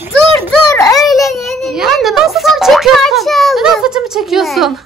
Dur dur öyle yenir. Ya neden saçımı çekiyorsun? Neden saçımı çekiyorsun?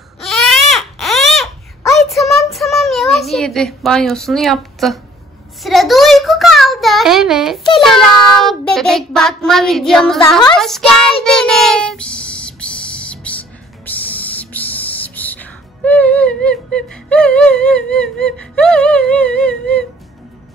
Ay tamam tamam yavaş. Yedi yedi. Banyosunu yaptı. Sırada uyku kaldı. Evet. Selam. Bebek bakma videomuza hoş geldiniz. Piş, piş, piş, piş, piş, piş.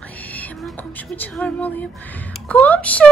Ay hemen komşumu çağırmalıyım. Komşu.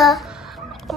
Oldu?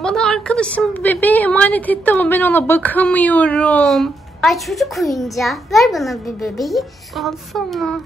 Bana arkadaşım bebeği emanet etti ama ben ona bakamıyorum. Ay çocuk oyuncağı. Ver bana bir bebeği. Alsana.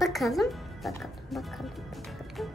Bakalım. Bakalım bakalım. bakalım.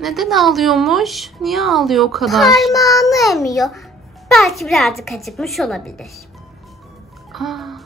Neden ağlıyormuş? Niye ağlıyor o kadar? Parmağını emiyor. Belki birazcık acıkmış olabilir. Aa,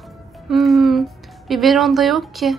hmm, biberon da yok ki.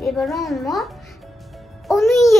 Biberon mu? Onun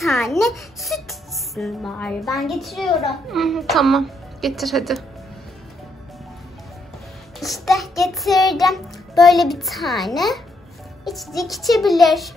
tane süt içsin bari. Ben getiriyorum. Hı, tamam. Getir hadi. İşte getirdim. Böyle bir tane. İçecek içebilir.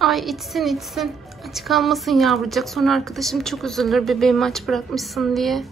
Ay içsin içsin. Aç kalmasın yavrucak. Sonra arkadaşım çok üzülür bebeğimi aç bırakmışsın diye.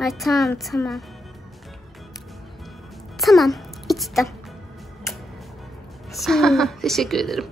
Ay tamam tamam. Tamam içtim. Şimdi, Teşekkür ederim.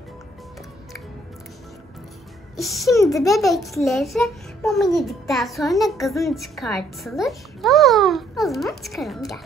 Şimdi bebekleri mama yedikten sonra gazını çıkartılır. Aa, O zaman çıkaralım gel.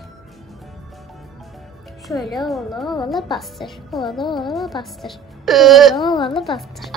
Şöyle ovala ovala bastır. Ovala ovala bastır. Ovala ovala bastır.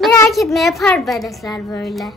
Merak etme yapar bebekler böyle.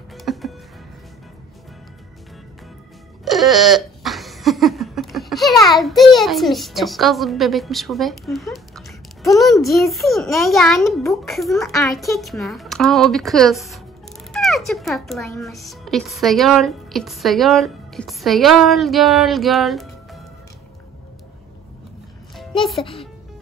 Herhalde Ay, yetmiştir. çok gazlı bir bebekmiş bu be. Bunun cinsi ne? Yani bu kız mı erkek mi? Aa o bir kız. Aa, çok tatlıymış. It's a girl, it's a girl, it's a girl, girl, girl. Neyse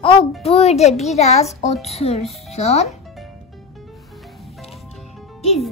o burada biraz otursun. Biz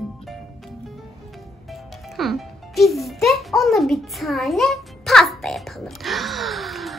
Hı. biz de ona bir tane pasta yapalım.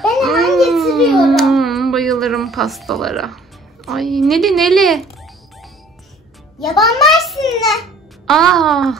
Ben hemen getiriyorum. Hmm, bayılırım pastalara. Ay neli neli. Yaban Mersin'le. Aa,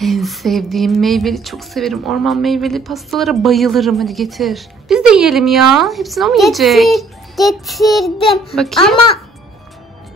en sevdiğim meyveli çok severim. Orman meyveli pastalara bayılırım. Hadi getir. Biz de yiyelim ya. Hepsini o mu yiyecek? Getir, getirdim. Bakayım. Ama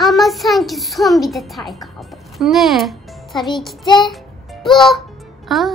ama sanki son bir detay kaldı. Ne? Tabii ki de bu. Aa,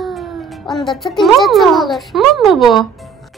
Onu da takınca mum tam mu? olur. Mum mu bu?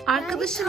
Arkadaşım,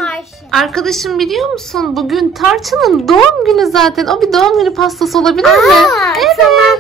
arkadaşım biliyor musun? Bugün Tarçın'ın doğum günü zaten. O bir doğum günü pastası olabilir mi? Aa, tamam.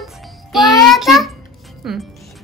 Bu İyi ki- arada, Hı.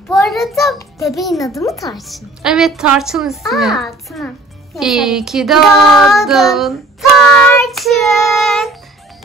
bu arada bebeğin adı mı Tarçın? Evet Tarçın ismi. Aa tamam. İyi ki doğdun. Tarçın.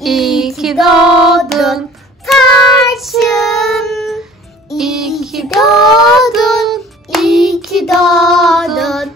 İyi ki doğdun. Tarçın. İyi ki doğdun. İyi ki doğdun.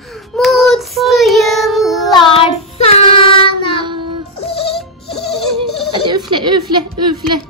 Üfle üfle üfle.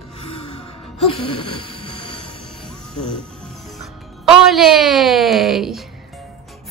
Oley.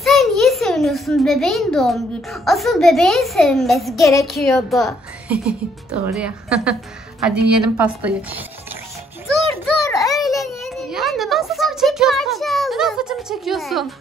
Sen niye seviniyorsun bebeğin doğum günü? Asıl bebeğin sevinmesi gerekiyordu. Doğru ya. Hadi yiyelim pastayı. Dur dur öyle yenir. Ya neden saçımı çekiyorsun? Neden saçımı çekiyorsun?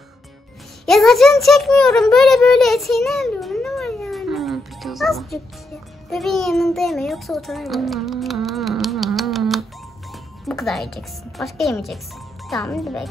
Ya saçını çekmiyorum. Böyle böyle eteğini alıyorum. Ne var yani? Hmm, peki o zaman. Azıcık işte. Bebeğin yanında yeme yoksa utanır mı? Bu kadar yiyeceksin. Başka yemeyeceksin. Tamam hadi bekle.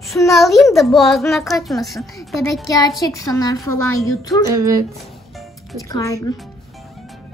Şunu alayım da boğazına kaçmasın. Bebek gerçek sanar falan yutur. Evet. Çıkardım.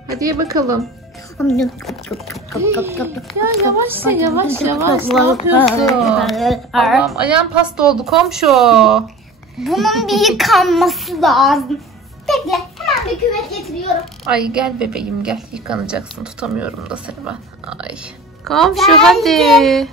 Hadi ye bakalım. Ya yavaş ye yavaş yavaş. Ne yapıyorsun? Allah'ım ayağım pasta oldu komşu. Bunun bir yıkanması lazım. Bekle bir küvet getiriyorum. Ay gel bebeğim gel yıkanacaksın tutamıyorum da seni ben. Ay. Komşu Geldim. hadi.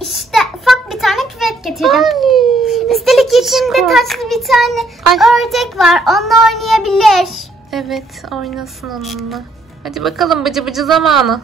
İşte ufak bir tane küvet getirdim. Ay. Üstelik içinde taşlı bir tane Ay. ördek var. Onunla oynayabilir. Evet oynasın onunla. Hadi bakalım bıcı bıcı zamanı.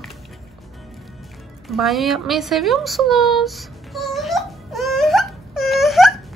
Banyo yapmayı seviyor musunuz?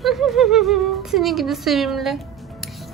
Seni gidi sevimli.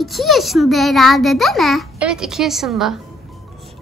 İki yaşında herhalde değil mi? Evet iki yaşında.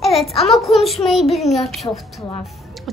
Evet ama konuşmayı bilmiyor çok tuhaf.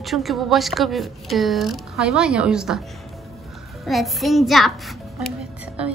Çünkü bu başka bir e, hayvan ya o yüzden. Evet sincap. Evet. Ay.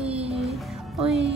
Ay.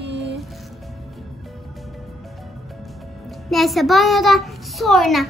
Neyse banyodan sonra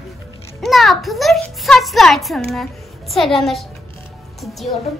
ne yapılır? Saçlar taranır. taranır. Gidiyorum.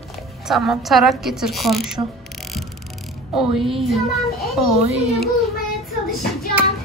Tamam tarak getir komşu. Oy. Ben en Oy. iyisini bulmaya çalışacağım.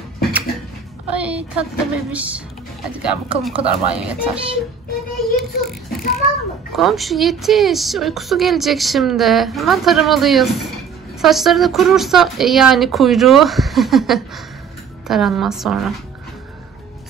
Ay tatlı bebiş. Hadi gel bakalım bu kadar banyo yeter. Bebeğim, bebeği tut. Tamam mı? Komşu yetiş. Uykusu gelecek şimdi. Hemen taramalıyız. Saçları da kurursa e, yani kuyruğu taranmaz sonra.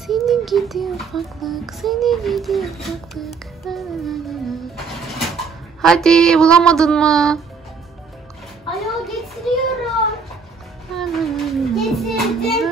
Seni gidi ufaklık, seni gidi ufaklık. Hadi bulamadın mı? Alo getiriyorum. Getirdim.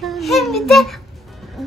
Hem de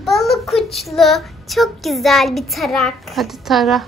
balık uçlu. Çok güzel bir tarak. Hadi tara.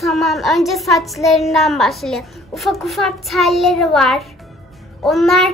Tamam önce saçlarından başlayalım. Ufak ufak telleri var. Onlar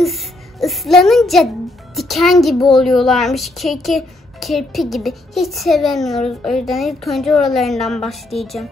ıs, ıslanınca diken gibi oluyorlarmış. Kirki, kirpi gibi. Hiç sevemiyoruz. O yüzden ilk önce oralarından başlayacağım.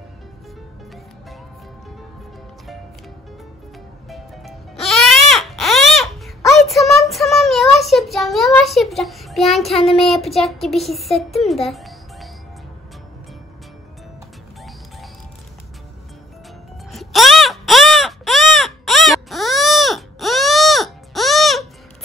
Kendime yapacak gibi hissettim de.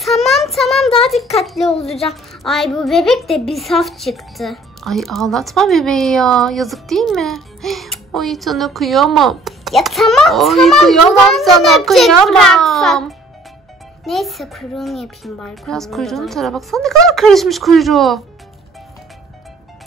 Tamam tamam daha dikkatli olacağım. Ay bu bebek de bir saf çıktı. Ay ağlatma bebeği ya. Yazık değil mi? Oy sana kıyamam. Ya tamam Oy tamam. kıyamam dudağından sana kıyamam. bıraksak. Neyse kuyruğunu yapayım bari. Biraz kuyruğunu tara. Baksana ne kadar karışmış kuyruğu.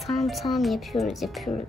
Tamam tamam yapıyoruz yapıyoruz.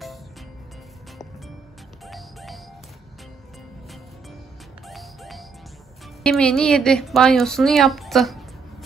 Yemeğini yedi. Banyosunu yaptı.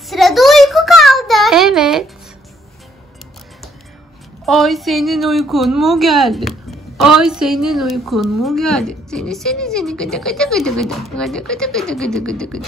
Sırada uyku kaldı. Evet. Ay senin uykun mu geldi? Ay senin uykun mu geldi? Seni seni seni gıdı gıdı gıdı gıdı gıdı gıdı gıdı gıdı gıdı gıdı.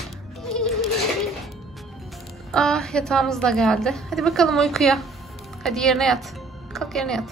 Yatağımız da geldi. Hadi bakalım uykuya. Hadi yerine yat. Kalk yerine yat.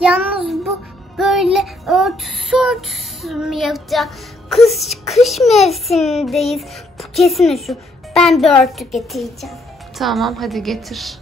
Yalnız bu böyle örtüsü örtüsü mü yapacak? Kış, kış mevsimindeyiz. Bu kesin şu. Ben bir örtü getireceğim. Tamam hadi getir.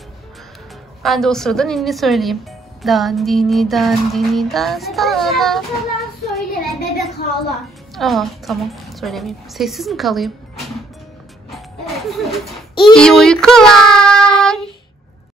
Ben de o sırada ninni söyleyeyim. Dandini dandini dastana. kadar söyleme bebek ağlar. Aa tamam söylemeyeyim. Sessiz mi kalayım? 有一个啦。